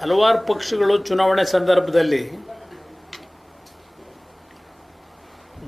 ಹಲವಾರು ಪಕ್ಷಗಳು ಚುನಾವಣೆ ಸಂದರ್ಭದಲ್ಲಿ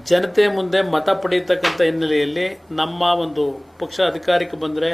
ಜನತೆ ಮುಂದೆ ಮತ ಪಡೆಯತಕ್ಕಂಥ ಹಿನ್ನೆಲೆಯಲ್ಲಿ ನಮ್ಮ ಒಂದು ಪಕ್ಷ ಅಧಿಕಾರಕ್ಕೆ ಬಂದರೆ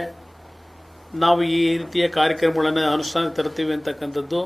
ನಾವು ಈ ರೀತಿಯ ಕಾರ್ಯಕ್ರಮಗಳನ್ನು ಅನುಷ್ಠಾನ ತರ್ತೀವಿ ಅಂತಕ್ಕಂಥದ್ದು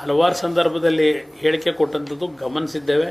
ಹಲವಾರು ಸಂದರ್ಭದಲ್ಲಿ ಹೇಳಿಕೆ ಕೊಟ್ಟಂಥದ್ದು ಗಮನಿಸಿದ್ದೇವೆ.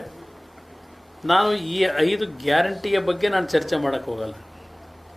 ನಾನು ಈ ಐದು ಗ್ಯಾರಂಟಿಯ ಬಗ್ಗೆ ನಾನು ಚರ್ಚೆ ಮಾಡೋಕ್ಕೆ ಹೋಗಲ್ಲ.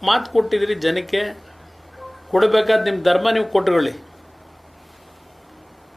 ಮಾತು ಕೊಟ್ಟಿದ್ದೀರಿ ಜನಕ್ಕೆ, ಕೊಡಬೇಕಾದ ನಿಮ್ಮ ಧರ್ಮ ನೀವು ಕೊಟ್ಟುಕೊಳ್ಳಿ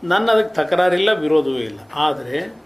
ನನ್ನ ಅದಕ್ಕೆ ತಕರಾರಿಲ್ಲ, ವಿರೋಧವೂ ಇಲ್ಲ. ಆದರೆ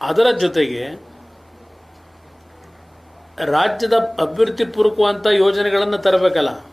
ಅದರ ಜೊತೆಗೆ ರಾಜ್ಯದ ಅಭಿವೃದ್ಧಿ ಪೂರ್ವಕವಂಥ ಯೋಜನೆಗಳನ್ನು ತರಬೇಕಲ್ಲ.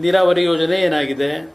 ನೀರಾವರಿ ಯೋಜನೆ ಏನಾಗಿದೆ?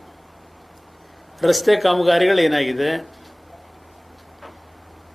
ರಸ್ತೆ ಕಾಮಗಾರಿಗಳು ಏನಾಗಿದೆ?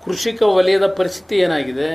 ಕೃಷಿಕ ವಲಯದ ಪರಿಸ್ಥಿತಿ ಏನಾಗಿದೆ?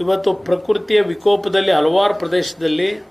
ಇವತ್ತು ಪ್ರಕೃತಿಯ ವಿಕೋಪದಲ್ಲಿ ಹಲವಾರು ಪ್ರದೇಶದಲ್ಲಿ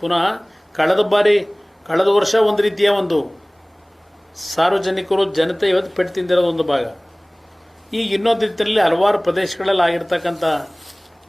ಪುನಃ ಕಳೆದ ಬಾರಿ, ಕಳೆದ ವರ್ಷ ಒಂದು ರೀತಿಯ ಒಂದು ಸಾರ್ವಜನಿಕರು ಜನತೆ ಇವತ್ತು ಪೆಟ್ಟು ತಿಂದಿರೋದು ಒಂದು ಭಾಗ. ಈಗ ಇನ್ನೊಂದು ರೀತಿಯಲ್ಲಿ ಹಲವಾರು ಪ್ರದೇಶಗಳಲ್ಲಿ ಆಗಿರ್ತಕ್ಕಂಥ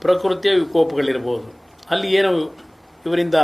ಪ್ರಕೃತಿಯ ವಿಕೋಪಗಳಿರ್ಬೋದು. ಅಲ್ಲಿ ಏನು ಇವರಿಂದ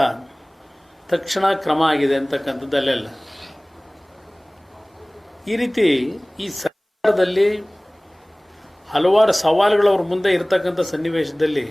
ತಕ್ಷಣ ಕ್ರಮ ಆಗಿದೆ ಅಂತಕ್ಕಂಥದ್ದು ಅಲ್ಲೆಲ್ಲ ಈ ರೀತಿ ಈ ಸರ್ಕಾರದಲ್ಲಿ ಹಲವಾರು ಸವಾಲುಗಳು ಅವ್ರ ಮುಂದೆ ಇರತಕ್ಕಂಥ ಸನ್ನಿವೇಶದಲ್ಲಿ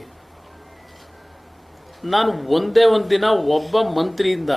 ನಾನು ಒಂದೇ ಒಂದು ದಿನ ಒಬ್ಬ ಮಂತ್ರಿಯಿಂದ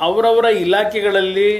ಅವರವರ ಇಲಾಖೆಗಳಲ್ಲಿ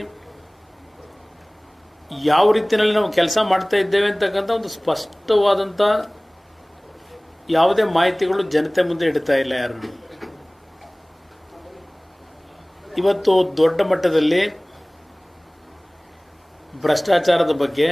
ಯಾವ ರೀತಿಯಲ್ಲಿ ನಾವು ಕೆಲಸ ಮಾಡ್ತಾ ಇದ್ದೇವೆ ಅಂತಕ್ಕಂಥ ಒಂದು ಸ್ಪಷ್ಟವಾದಂಥ ಯಾವುದೇ ಮಾಹಿತಿಗಳು ಜನತೆ ಮುಂದೆ ಇಡ್ತಾ ಇಲ್ಲ ಯಾರನ್ನು. ಇವತ್ತು ದೊಡ್ಡ ಮಟ್ಟದಲ್ಲಿ ಭ್ರಷ್ಟಾಚಾರದ ಬಗ್ಗೆ,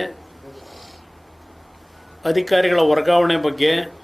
ಅಧಿಕಾರಿಗಳ ವರ್ಗಾವಣೆ ಬಗ್ಗೆ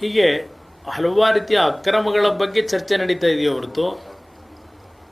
ಹೀಗೆ ಹಲವಾರು ರೀತಿಯ ಅಕ್ರಮಗಳ ಬಗ್ಗೆ ಚರ್ಚೆ ನಡೀತಾ ಇದೆಯೇ ಹೊರತು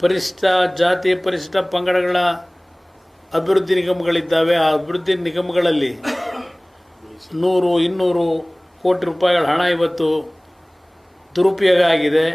ಪರಿಶಿಷ್ಟ ಜಾತಿ ಪರಿಶಿಷ್ಟ ಪಂಗಡಗಳ ಅಭಿವೃದ್ಧಿ ನಿಗಮಗಳಿದ್ದಾವೆ. ಆ ಅಭಿವೃದ್ಧಿ ನಿಗಮಗಳಲ್ಲಿ ನೂರು, ಇನ್ನೂರು ಕೋಟಿ ರೂಪಾಯಿಗಳ ಹಣ ಇವತ್ತು ದುರುಪಯೋಗ ಆಗಿದೆ.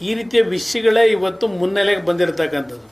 ಈ ರೀತಿಯ ವಿಷಯಗಳೇ ಇವತ್ತು ಮುನ್ನೆಲೆಗೆ ಬಂದಿರತಕ್ಕಂಥದ್ದು.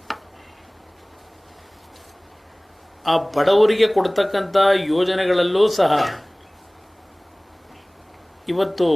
ಆ ಬಡವರಿಗೆ ಕೊಡ್ತಕ್ಕಂಥ ಯೋಜನೆಗಳಲ್ಲೂ ಸಹ ಇವತ್ತು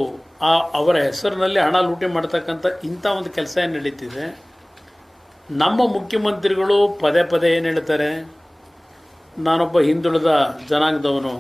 ಆ ಅವರ ಹೆಸರಿನಲ್ಲಿ ಹಣ ಲೂಟಿ ಮಾಡ್ತಕ್ಕಂಥ ಇಂಥ ಒಂದು ಕೆಲಸ ಏನು ನಡೀತಿದೆ? ನಮ್ಮ ಮುಖ್ಯಮಂತ್ರಿಗಳು ಪದೇ ಪದೇ ಏನು ಹೇಳ್ತಾರೆ? ನಾನೊಬ್ಬ ಹಿಂದುಳಿದ ಜನಾಂಗದವನು.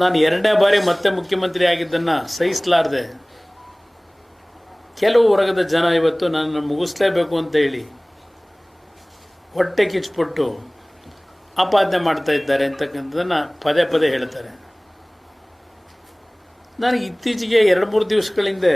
ನಾನು ಎರಡನೇ ಬಾರಿ ಮತ್ತೆ ಮುಖ್ಯಮಂತ್ರಿ ಆಗಿದ್ದನ್ನು ಸಹಿಸಲಾರ್ದೆ, ಕೆಲವು ವರ್ಗದ ಜನ ಇವತ್ತು ನನ್ನನ್ನು ಮುಗಿಸ್ಲೇಬೇಕು ಅಂತ ಹೇಳಿ ಹೊಟ್ಟೆ ಕಿಚ್ಚಿಬಿಟ್ಟು ಆಪಾದನೆ ಮಾಡ್ತಾ ಇದ್ದಾರೆ ಅಂತಕ್ಕಂಥದ್ದನ್ನು ಪದೇ ಪದೇ ಹೇಳ್ತಾರೆ. ನಾನು ಇತ್ತೀಚೆಗೆ ಎರಡು ಮೂರು ದಿವಸಗಳ ಹಿಂದೆ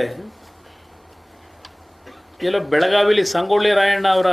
ಎಲ್ಲೋ ಬೆಳಗಾವಿಲಿ ಸಂಗೊಳ್ಳಿ ರಾಯಣ್ಣ ಅವರ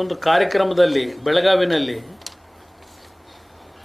ಒಂದು ಕಾರ್ಯಕ್ರಮದಲ್ಲಿ, ಬೆಳಗಾವಿನಲ್ಲಿ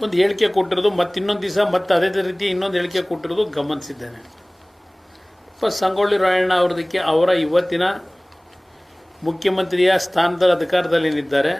ಒಂದು ಹೇಳಿಕೆ ಕೊಟ್ಟಿರೋದು ಮತ್ತು ಇನ್ನೊಂದು ದಿವಸ ಮತ್ತೆ ಅದೇ ರೀತಿ ಇನ್ನೊಂದು ಹೇಳಿಕೆ ಕೊಟ್ಟಿರೋದು ಗಮನಿಸಿದ್ದೇನೆ. ಪ ಸಂಗೊಳ್ಳಿ ರಾಯಣ್ಣ ಅವ್ರದಕ್ಕೆ ಅವರ ಇವತ್ತಿನ ಮುಖ್ಯಮಂತ್ರಿಯ ಸ್ಥಾನದ ಅಧಿಕಾರದಲ್ಲಿ ಏನಿದ್ದಾರೆ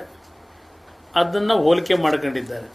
ಅದನ್ನು ಹೋಲಿಕೆ ಮಾಡ್ಕೊಂಡಿದ್ದಾರೆ.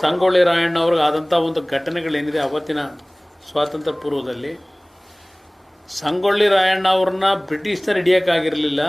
ಸಂಗೊಳ್ಳಿ ರಾಯಣ್ಣ ಅವ್ರಿಗೆ ಆದಂಥ ಒಂದು ಘಟನೆಗಳೇನಿದೆ ಅವತ್ತಿನ ಸ್ವಾತಂತ್ರ್ಯ ಪೂರ್ವದಲ್ಲಿ ಸಂಗೊಳ್ಳಿ ರಾಯಣ್ಣ ಅವ್ರನ್ನ ಬ್ರಿಟಿಷ್ನರು ಹಿಡಿಯೋಕ್ಕಾಗಿರಲಿಲ್ಲ.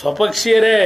ಸ್ವಪಕ್ಷೀಯರೇ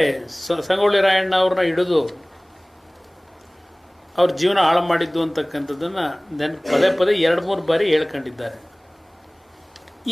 ಸಂಗೊಳ್ಳಿ ರಾಯಣ್ಣ ಅವ್ರನ್ನ ಹಿಡಿದು ಅವ್ರ ಜೀವನ ಹಾಳು ಮಾಡಿದ್ದು ಅಂತಕ್ಕಂಥದ್ದನ್ನು ನೆನ್, ಪದೇ ಪದೇ ಎರಡು ಮೂರು ಬಾರಿ ಹೇಳ್ಕೊಂಡಿದ್ದಾರೆ.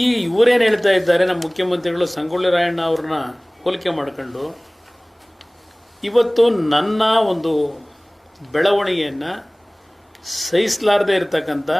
ಈ ಇವರೇನು ಹೇಳ್ತಾ ಇದ್ದಾರೆ, ನಮ್ಮ ಮುಖ್ಯಮಂತ್ರಿಗಳು ಸಂಗೊಳ್ಳಿ ರಾಯಣ್ಣ ಅವ್ರನ್ನ ಹೋಲಿಕೆ ಮಾಡ್ಕೊಂಡು ಇವತ್ತು ನನ್ನ ಒಂದು ಬೆಳವಣಿಗೆಯನ್ನು ಸಹಿಸಲಾರ್ದೆ ಇರತಕ್ಕಂಥ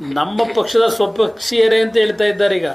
ನಮ್ಮ ಪಕ್ಷದ ಸ್ವಪಕ್ಷೀಯರೇ ಅಂತ ಹೇಳ್ತಾ ಇದ್ದಾರೆ ಈಗ.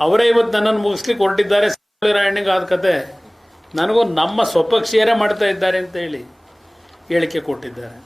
ಅವರೇ ಇವತ್ತು ನನ್ನನ್ನು ಮುಗಿಸ್ಲಿಕ್ಕೆ ಹೊರಟಿದ್ದಾರೆ. ರಾಯಣ್ಣಗೆ ಆದ ಕತೆ. ನನಗೂ ನಮ್ಮ ಸ್ವಪಕ್ಷೀಯರೇ ಮಾಡ್ತಾ ಇದ್ದಾರೆ ಅಂತ ಹೇಳಿ ಹೇಳಿಕೆ ಕೊಟ್ಟಿದ್ದಾರೆ.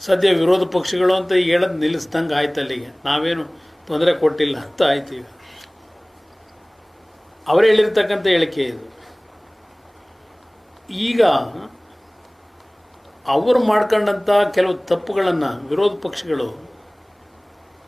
ಸದ್ಯ ವಿರೋಧ ಪಕ್ಷಗಳು ಅಂತ ಹೇಳೋದು ನಿಲ್ಲಿಸ್ದಂಗೆ ಆಯ್ತು ಅಲ್ಲಿಗೆ ನಾವೇನು ತೊಂದರೆ ಕೊಟ್ಟಿಲ್ಲ ಅಂತ ಆಯ್ತು ಈಗ. ಅವರು ಹೇಳಿರ್ತಕ್ಕಂಥ ಹೇಳಿಕೆ ಇದು. ಈಗ ಅವರು ಮಾಡ್ಕೊಂಡಂಥ ಕೆಲವು ತಪ್ಪುಗಳನ್ನು ವಿರೋಧ ಪಕ್ಷಗಳು